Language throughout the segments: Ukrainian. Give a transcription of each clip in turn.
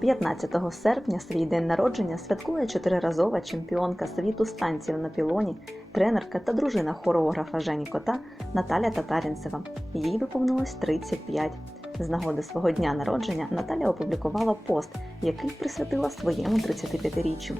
15 серпня свій день народження святкує чотириразова чемпіонка світу з танців на пілоні, тренерка та дружина хореографа Жені Кота Наталя Татарінцева. Їй виповнилось 35. З нагоди свого дня народження Наталя опублікувала пост, який присвятила своєму 35-річчю.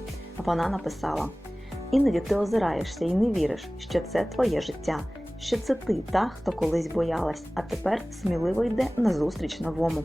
Вона написала: Іноді ти озираєшся і не віриш, що це твоє життя, що це ти та, хто колись боялась, а тепер сміливо йде назустріч новому,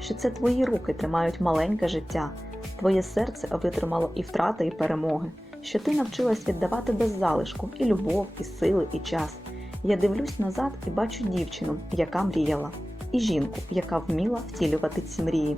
що це твої руки тримають маленьке життя, твоє серце витримало і втрати, і перемоги, що ти навчилась віддавати без залишку і любов, і сили, і час. Я дивлюсь назад і бачу дівчину, яка мріяла, і жінку, яка вміла втілювати ці мрії.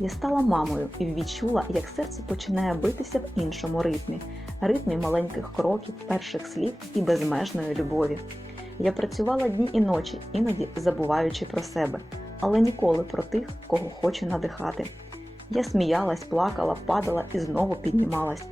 Я стала мамою і відчула, як серце починає битися в іншому ритмі, ритмі маленьких кроків, перших слів і безмежної любові. Я працювала дні і ночі, іноді забуваючи про себе, але ніколи про тих, кого хочу надихати. Я сміялась, плакала, падала і знову піднімалась,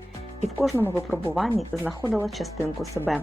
і в кожному випробуванні знаходила частинку себе.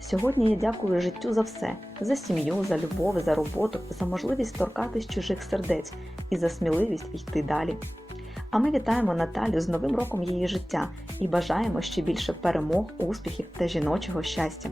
Сьогодні я дякую життю за все: за сім'ю, за любов, за роботу, за можливість торкатись чужих сердець і за сміливість йти далі. А ми вітаємо Наталю з новим роком її життя і бажаємо ще більше перемог, успіхів та жіночого щастя.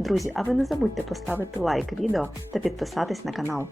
Друзі, а ви не забудьте поставити лайк відео та підписатись на канал.